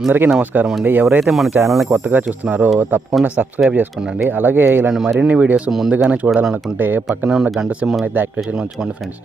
అందరికీ నమస్కారం అండి. ఎవరైతే మన ఛానల్ని కొత్తగా చూస్తున్నారో తప్పకుండా సబ్స్క్రైబ్ చేసుకోండి అలాగే ఇలాంటి మరిన్ని వీడియోస్ ముందుగానే చూడాలనుకుంటే పక్కనే ఉన్న గంట సింబల్ అయితే యాక్టివేషన్లో ఉంచుకోండి ఫ్రెండ్స్.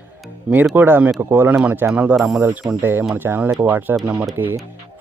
మీరు కూడా మీ యొక్క కోలని మన ఛానల్ ద్వారా అమ్మదలుచుకుంటే మన ఛానల్ యొక్క వాట్సాప్ నెంబర్కి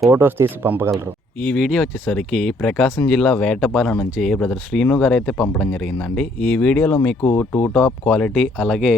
ఫొటోస్ తీసి పంపగలరు. ఈ వీడియో వచ్చేసరికి ప్రకాశం జిల్లా వేటపాలెం నుంచి బ్రదర్ శ్రీను గారు అయితే పంపడం జరిగిందండి. ఈ వీడియోలో మీకు టూ టాప్ క్వాలిటీ అలాగే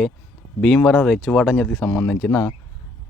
భీమవరం రెచ్చివాటం జరిగి సంబంధించిన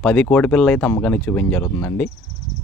పది కోడి పిల్లలు అయితే అమ్మకానికి చూపించడం జరుగుతుందండి.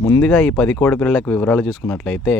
ముందుగా ఈ పది కోడి పిల్లలకు వివరాలు చూసుకున్నట్లయితే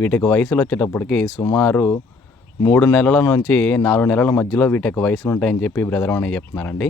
వీటికి వయసులు వచ్చేటప్పటికి సుమారు మూడు నెలల నుంచి నాలుగు నెలల మధ్యలో వీటికి వయసులు ఉంటాయని చెప్పి బ్రదర్ అని చెప్తున్నారండి.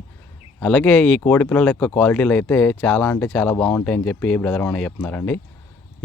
అలాగే ఈ కోడి పిల్లల యొక్క క్వాలిటీలు అయితే చాలా అంటే చాలా బాగుంటాయని చెప్పి బ్రదర్ అని చెప్తున్నారండి.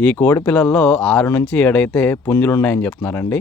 ఈ కోడి పిల్లల్లో ఆరు నుంచి ఏడైతే పుంజులు ఉన్నాయని చెప్తున్నారండి.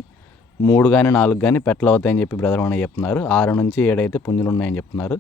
మూడు కానీ నాలుగు కానీ పెట్టలు అవుతాయని చెప్పి బ్రదర్ అని చెప్తున్నారు. ఆరు నుంచి ఏడైతే పుంజులు ఉన్నాయని చెప్తున్నారు.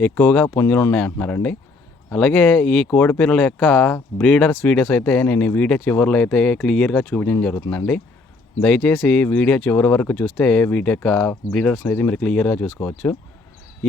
ఎక్కువగా పుంజులు ఉన్నాయి అంటున్నారండి అలాగే ఈ కోడి పిల్లల యొక్క బ్రీడర్స్ వీడియోస్ అయితే నేను ఈ వీడియో చివరిలో అయితే క్లియర్గా చూపించడం జరుగుతుందండి. దయచేసి వీడియో చివరి వరకు చూస్తే వీటి యొక్క బ్రీడర్స్ అయితే మీరు క్లియర్గా చూసుకోవచ్చు.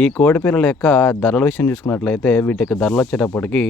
ఈ కోడి పిల్లల యొక్క ధరల విషయం చూసుకున్నట్లయితే వీటి యొక్క ధరలు వచ్చేటప్పటికి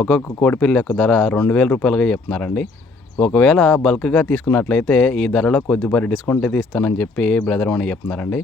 ఒక్కొక్క కోడిపిల్ల యొక్క ధర రెండు వేల రూపాయలుగా చెప్తున్నారండి. ఒకవేళ బల్క్గా తీసుకున్నట్లయితే ఈ ధరలో కొద్దిపాటి డిస్కౌంట్ అయితే ఇస్తానని చెప్పి బ్రదర్ అని చెప్తున్నారండి.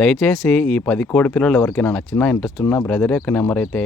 దయచేసి ఈ పది కోడి పిల్లలు ఎవరికైనా నచ్చినా ఇంట్రెస్ట్ ఉన్న బ్రదర్ యొక్క నెంబర్ అయితే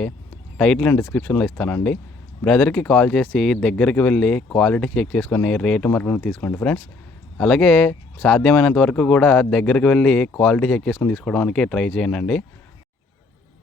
టైటిల్ అండ్ డిస్క్రిప్షన్లో ఇస్తానండి. బ్రదర్కి కాల్ చేసి దగ్గరికి వెళ్ళి క్వాలిటీ చెక్ చేసుకొని రేటు మరొకటి తీసుకోండి ఫ్రెండ్స్. అలాగే సాధ్యమైనంత వరకు కూడా దగ్గరికి వెళ్ళి క్వాలిటీ చెక్ చేసుకొని తీసుకోవడానికి ట్రై చేయండి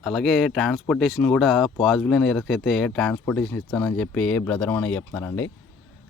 అలాగే ట్రాన్స్పోర్టేషన్ కూడా పాజిబుల్ అయిన ఏరియాకి అయితే ట్రాన్స్పోర్టేషన్ ఇస్తానని చెప్పి బ్రదర్ అని చెప్తున్నారండి.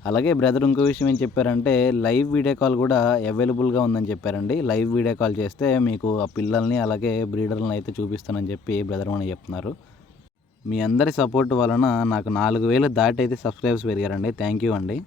అలాగే బ్రదర్ ఇంకో విషయం ఏం చెప్పారంటే లైవ్ వీడియో కాల్ కూడా అవైలబుల్గా ఉందని చెప్పారండి. లైవ్ వీడియో కాల్ చేస్తే మీకు ఆ పిల్లల్ని అలాగే బ్రీడర్లను అయితే చూపిస్తానని చెప్పి బ్రదర్ అని చెప్తున్నారు. మీ అందరి సపోర్ట్ వలన నాకు నాలుగు వేలు దాటి అయితే సబ్స్క్రైబర్స్ పెరిగారండి. థ్యాంక్ యూ అండి.